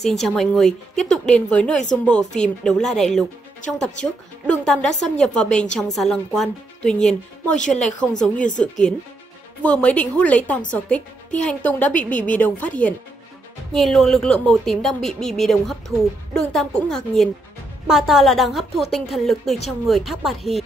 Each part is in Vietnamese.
Xin chào mọi người, tiếp tục đến với nội dung bộ phim Đấu La Đại Lục. Trong tập trước, Đường Tam đã xâm nhập vào bên trong giá lăng quan, tuy nhiên mọi chuyện lại không giống như dự kiến. Vừa mới định hút lấy tam so kích thì hành tung đã bị Bì Bì Đồng phát hiện. Nhìn luồng lực lượng màu tím đang bị Bì Bì Đồng hấp thu, Đường Tam cũng ngạc nhiên. Bà ta là đang hấp thu tinh thần lực từ trong người Tháp Bạt Hy.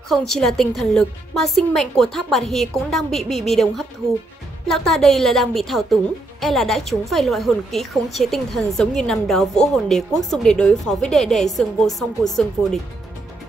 Không chỉ là tinh thần lực mà sinh mệnh của Tháp Bạt Hy cũng đang bị Bì Bì Đồng hấp thu. Lão ta đây là đang bị thao túng, e là đã trúng phải loại hồn kỹ khống chế tinh thần giống như năm đó vũ hồn đế quốc dùng để đối phó với đệ đệ xương vô song của xương vô địch.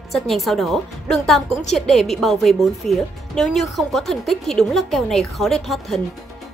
Rất nhanh sau đó, đường Tam cũng triệt để bị bao vây bốn phía, nếu như không có thần kích thì đúng là kèo này khó để thoát thần.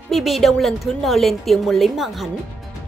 Bì bì đông lần thứ n lên tiếng muốn lấy mạng hắn.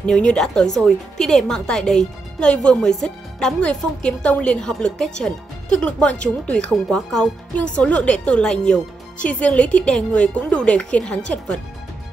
Nếu như đã tới rồi thì để mạng tại đây. Lời vừa mới dứt, đám người phong kiếm tông liền hợp lực kết trận. Thực lực bọn chúng tuy không quá cao nhưng số lượng đệ tử lại nhiều, chỉ riêng lấy thịt đè người cũng đủ để khiến hắn chật vật.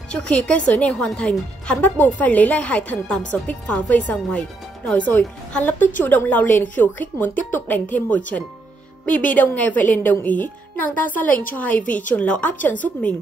Trước khi kết giới này hoàn thành, hắn bắt buộc phải lấy lại hải thần tam số kích phá vây ra ngoài. Nói rồi, hắn lập tức chủ động lao lên khiêu khích muốn tiếp tục đánh thêm một trận. Bì bì đông nghe vậy liền đồng ý, nàng ta ra lệnh cho hai vị trưởng lão áp trận giúp mình.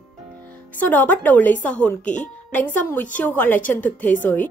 Sau đó bắt đầu lấy ra hồn kỹ, đánh ra một chiêu gọi là chân thực thế giới.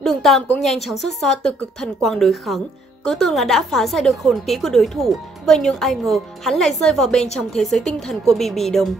Đường Tam cũng nhanh chóng xuất ra từ cực thần quang đối kháng, cứ tưởng là đã phá giải được hồn kỹ của đối thủ, vậy nhưng ai ngờ hắn lại rơi vào bên trong thế giới tinh thần của Bì Bì Đồng.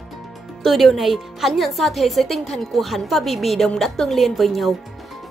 Từ điều này, hắn nhận ra thế giới tinh thần của hắn và Bì Bì Đồng đã tương liên với nhau.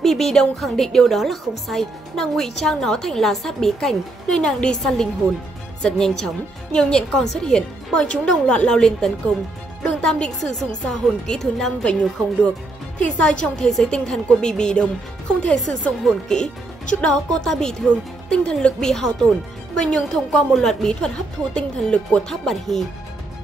Bì Bì Đồng khẳng định điều đó là không sai, nàng ngụy trang nó thành là sát bí cảnh, nơi nàng đi săn linh hồn. Rất nhanh chóng, nhiều nhện con xuất hiện, bọn chúng đồng loạt lao lên tấn công. Đường Tam định sử dụng ra hồn kỹ thứ năm vậy nhưng không được. Thì ra trong thế giới tinh thần của Bì Bì Đồng không thể sử dụng hồn kỹ. Trước đó cô ta bị thương, tinh thần lực bị hao tổn, vậy nhưng thông qua một loạt bí thuật hấp thu tinh thần lực của Tháp Bản Hì,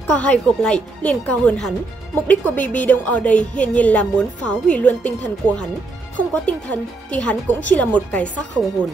Cả hai gộp lại liền cao hơn hắn. Mục đích của BB Đông ở đây hiển nhiên là muốn phá hủy luôn tinh thần của hắn. Không có tinh thần thì hắn cũng chỉ là một cái xác không hồn.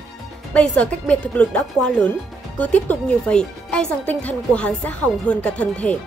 Bây giờ cách biệt thực lực đã quá lớn, cứ tiếp tục như vậy, e rằng tinh thần của hắn sẽ hỏng hơn cả thân thể.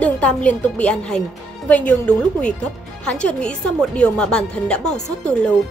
Đường Tam liên tục bị ăn hành, vậy nhưng đúng lúc nguy cấp, hắn chợt nghĩ ra một điều mà bản thân đã bỏ sót từ lâu.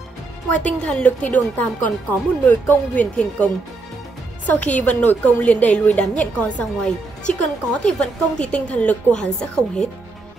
Ngoài tinh thần lực thì Đường Tam còn có một nồi công huyền thiên công, sau khi vận nổi công liền đẩy lùi đám nhện con ra ngoài, chỉ cần có thể vận công thì tinh thần lực của hắn sẽ không hết.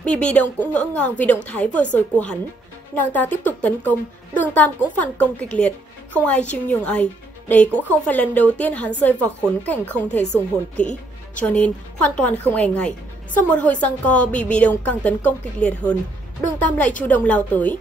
Bì bì đồng cũng ngỡ ngàng vì động thái vừa rồi của hắn. Nàng ta tiếp tục tấn công, đường tam cũng phản công kịch liệt, không ai chịu nhường ai. Đây cũng không phải lần đầu tiên hắn rơi vào khốn cảnh không thể dùng hồn kỹ, cho nên hoàn toàn không e ngại. Sau một hồi răng co, bì bì đồng càng tấn công kịch liệt hơn, đường tam lại chủ động lao tới.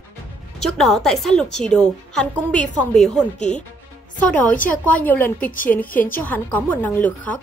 Trước đó tại sát lục trì đồ, hắn cũng bị phong bế hồn kỹ, sau đó trải qua nhiều lần kịch chiến khiến cho hắn có một năng lực khác.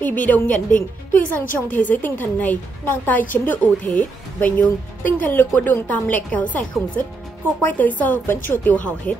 Bibi Đông nhận định, tuy rằng trong thế giới tinh thần này, nàng tai chiếm được ưu thế, vậy nhưng tinh thần lực của đường Tam lại kéo dài không dứt, cô quay tới giờ vẫn chưa tiêu hao hết.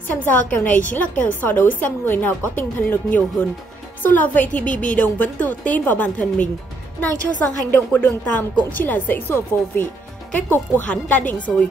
Xem ra kèo này chính là kèo so đấu xem người nào có tinh thần lực nhiều hơn. Dù là vậy thì Bibi Đông vẫn tự tin vào bản thân mình. Nàng cho rằng hành động của đường Tam cũng chỉ là dãy rùa vô vị. Kết cục của hắn đã định rồi,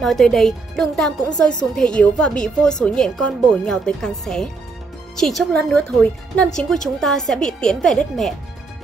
Nói tới đây, đường Tam cũng rơi xuống thế yếu và bị vô số nhện con bổ nhào tới can xé. Chỉ chốc lát nữa thôi, nam chính của chúng ta sẽ bị tiễn về đất mẹ.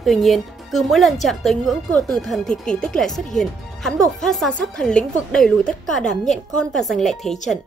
Tuy nhiên, cứ mỗi lần chạm tới ngưỡng cửa từ thần thì kỳ tích lại xuất hiện, hắn bộc phát ra sát thần lĩnh vực đẩy lùi tất cả đám nhện con và giành lại thế trận.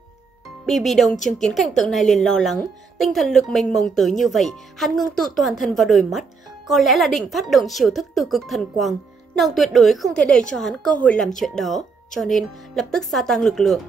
Bì bì đồng chứng kiến cảnh tượng này liền lo lắng, tinh thần lực mênh mông tới như vậy, hắn ngưng tự toàn thân vào đôi mắt, có lẽ là định phát động chiều thức từ cực thần quang. Nàng tuyệt đối không thể để cho hắn cơ hội làm chuyện đó cho nên lập tức gia tăng lực lượng.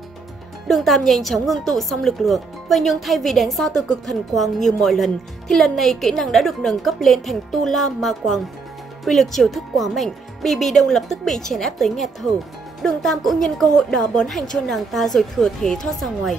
Đường Tam nhanh chóng ngưng tụ xong lực lượng, vậy nhưng thay vì đánh sao từ cực thần quang như mọi lần, thì lần này kỹ năng đã được nâng cấp lên thành Tu La Ma Quang. Uy lực chiêu thức quá mạnh, Bì Bì Đông lập tức bị chèn ép tới nghẹt thở. Đường Tam cũng nhân cơ hội đó bón hành cho nàng ta rồi thừa thế thoát ra ngoài.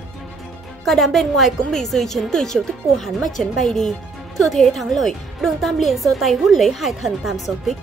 Cả đám bên ngoài cũng bị dư chấn từ chiêu thức của hắn mà chấn bay đi. Thừa thế thắng lợi, Đường Tam liền giơ tay hút lấy hai thần tam số kích.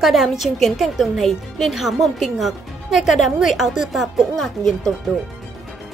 Cả đám chứng kiến cảnh tượng này liền há mồm kinh ngạc, ngay cả đám người áo tư tạp cũng ngạc nhiên tột độ.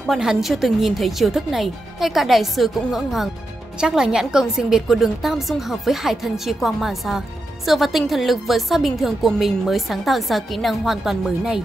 Bọn hắn chưa từng nhìn thấy chiêu thức này, ngay cả đại sư cũng ngỡ ngàng. Chắc là nhãn công riêng biệt của đường Tam dung hợp với hải thần chi quang mà ra, dựa vào tinh thần lực vượt xa bình thường của mình mới sáng tạo ra kỹ năng hoàn toàn mới này.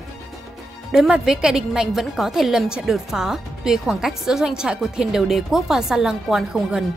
Đối mặt với kẻ địch mạnh vẫn có thể lầm trận đột phá, tuy khoảng cách giữa doanh trại của thiên đầu đế quốc và gia lăng quan không gần.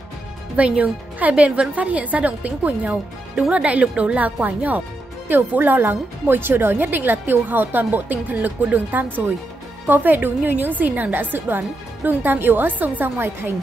Vậy nhưng, hai bên vẫn phát hiện ra động tĩnh của nhau, đúng là đại lục đấu la quá nhỏ, Tiểu Vũ lo lắng, mỗi chiều đó nhất định là tiêu hao toàn bộ tinh thần lực của đường Tam rồi. Có vẻ đúng như những gì nàng đã dự đoán, đường Tam yếu ớt xông ra ngoài thành.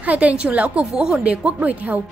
Hai tên trưởng lão của Vũ Hồn Đế Quốc đuổi theo.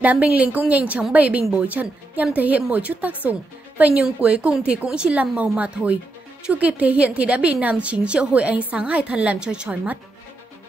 Đám binh lính cũng nhanh chóng bày bình bố trận nhằm thể hiện một chút tác dụng, vậy nhưng cuối cùng thì cũng chỉ làm màu mà thôi. Chu kịp thể hiện thì đã bị nam chính triệu hồi ánh sáng hải thần làm cho chói mắt.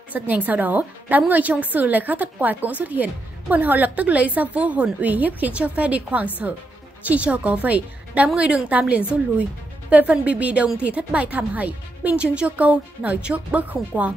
Rất nhanh sau đó, đám người trong sử lấy khác thất quái cũng xuất hiện. Bọn họ lập tức lấy ra vũ hồn uy hiếp khiến cho phe địch hoảng sợ. Chỉ cho có vậy, đám người đường Tam liền rút lui. Về phần Bì Bì Đồng thì thất bại thảm hại, minh chứng cho câu nói trước bước không qua.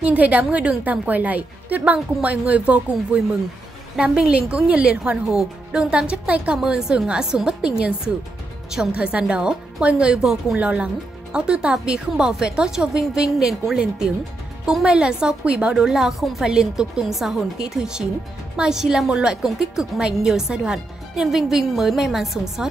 Nhìn thấy đám người đường Tam quay lại, Tuyết Băng cùng mọi người vô cùng vui mừng. Đám binh lính cũng nhiệt liệt hoan hô, đường Tam chắp tay cảm ơn rồi ngã xuống bất tỉnh nhân sự. Trong thời gian đó, mọi người vô cùng lo lắng. Áo tư tạp vì không bảo vệ tốt cho Vinh Vinh nên cũng lên tiếng. Cũng may là do quỷ báo đố la không phải liên tục tung ra hồn kỹ thứ 9, mà chỉ là một loại công kích cực mạnh nhiều giai đoạn, nên Vinh Vinh mới may mắn sống sót.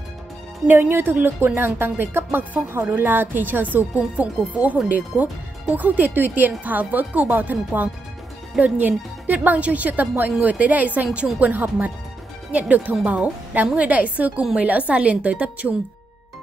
Nếu như thực lực của nàng tăng tới cấp bậc phong hào đô la thì cho dù cung phụng của vũ hồn đế quốc cũng không thể tùy tiện phá vỡ cửu bào thần quang. Đột nhiên, Tuyết Băng cho triệu tập mọi người tới đại doanh trung quân họp mặt. Nhận được thông báo, đám người đại sư cùng mấy lão gia liền tới tập trung.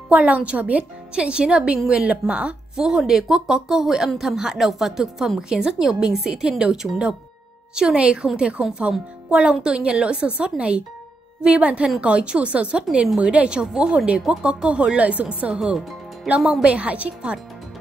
Qua Long cho biết, trận chiến ở Bình Nguyên lập mã, Vũ Hồn Đế Quốc có cơ hội âm thầm hạ độc vào thực phẩm khiến rất nhiều binh sĩ thiên đấu trúng độc. Chiều này không thể không phòng, Qua Long tự nhận lỗi sơ sót này. Vì bản thân có chủ sở xuất nên mới để cho Vũ Hồn Đế Quốc có cơ hội lợi dụng sơ hở. Lão mong bệ hạ trách phạt.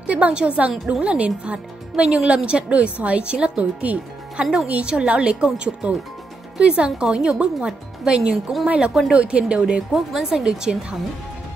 Tuyết băng cho rằng đúng là nên phạt, vậy nhưng lầm trận đổi xoáy chính là tối kỵ. Hắn đồng ý cho lão lấy công chuộc tội. Tuy rằng có nhiều bước ngoặt, vậy nhưng cũng may là quân đội thiên đấu đế quốc vẫn giành được chiến thắng.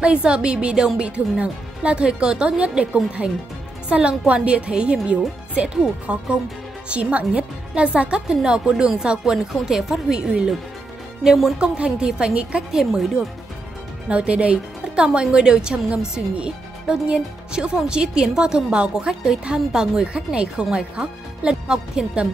Bây giờ Bì Bì Đông bị thương nặng là thời cơ tốt nhất để công thành. Sa lăng quan địa thế hiểm yếu, dễ thủ khó công. Chí mạng nhất là gia cắt thân nò của đường giao quân không thể phát huy uy lực. Nếu muốn công thành thì phải nghĩ cách thêm mới được. Nói tới đây, tất cả mọi người đều trầm ngâm suy nghĩ. Đột nhiên, chữ phong chỉ tiến vào thông báo có khách tới thăm và người khách này không ai khác là Ngọc Thiên Tâm.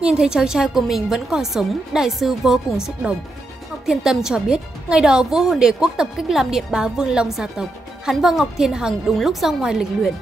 Nhìn thấy cháu trai của mình vẫn còn sống, đại sư vô cùng xúc động. Ngọc Thiên Tâm cho biết, ngày đó Vũ Hồn Đế Quốc tập kích làm điện bá Vương Long gia tộc. Hắn và Ngọc Thiên Hằng đúng lúc ra ngoài lịch luyện.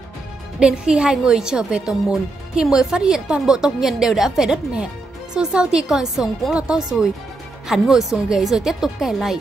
Đến khi hai người trở về tông môn thì mới phát hiện toàn bộ tộc nhân đều đã về đất mẹ. Dù sao thì còn sống cũng là to rồi. Hắn ngồi xuống ghế rồi tiếp tục kể lại.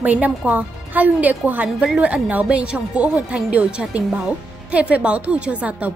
Mấy năm qua, hai huynh đệ của hắn vẫn luôn ẩn náu bên trong Vũ Hồn Thành điều tra tình báo, thề phải báo thù cho gia tộc.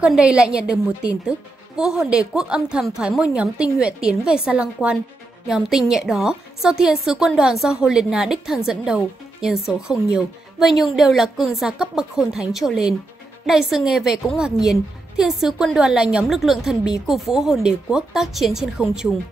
Gần đây lại nhận được một tin tức, Vũ Hồn Đế Quốc âm thầm phái một nhóm tinh nhuệ tiến về Sa Lăng Quan, Nhóm tinh nhuệ đó do thiên sứ quân đoàn do Hồ Liệt Ná đích thân dẫn đầu, nhân số không nhiều, vậy nhưng đều là cường gia cấp bậc hồn thánh trở lên. Đại sư nghe về cũng ngạc nhiên, thiên sứ quân đoàn là nhóm lực lượng thần bí của Vũ Hồn Đế Quốc tác chiến trên không trung.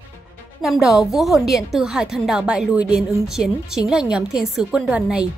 Năm đó, Vũ Hồn Điện từ Hải Thần Đảo bại lùi đến ứng chiến chính là nhóm thiên sứ quân đoàn này.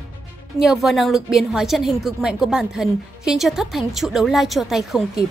Nhờ vào năng lực biến hóa trận hình cực mạnh của bản thân, khiến cho thất thánh trụ đấu lai cho tay không kịp.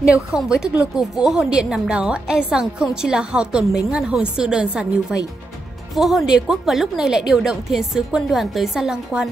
Nếu không với thực lực của Vũ Hồn Điện năm đó, e rằng không chỉ là hao tổn mấy ngàn hồn sư đơn giản như vậy. Vũ Hồn Đế Quốc vào lúc này lại điều động thiên sứ quân đoàn tới Gia Lăng Quan.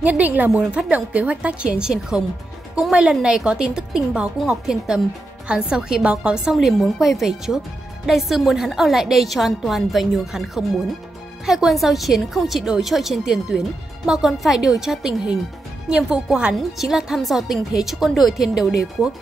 Nhất định là muốn phát động kế hoạch tác chiến trên không. Cũng may lần này có tin tức tình báo của Ngọc Thiên Tâm, hắn sau khi báo cáo xong liền muốn quay về trước. Đại sư muốn hắn ở lại đây cho an toàn vậy nhường hắn không muốn. Hai quân giao chiến không chỉ đối chọi trên tiền tuyến mà còn phải điều tra tình hình. Nhiệm vụ của hắn chính là thăm dò tình thế cho quân đội thiên đấu đế quốc.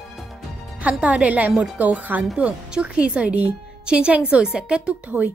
Hắn ta để lại một câu khán tượng trước khi rời đi, chiến tranh rồi sẽ kết thúc thôi.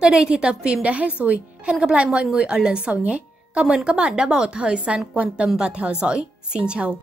Tới đây thì tập phim đã hết rồi, hẹn gặp lại mọi người ở lần sau nhé. Cảm ơn các bạn đã bỏ thời gian quan tâm và theo dõi. Xin chào!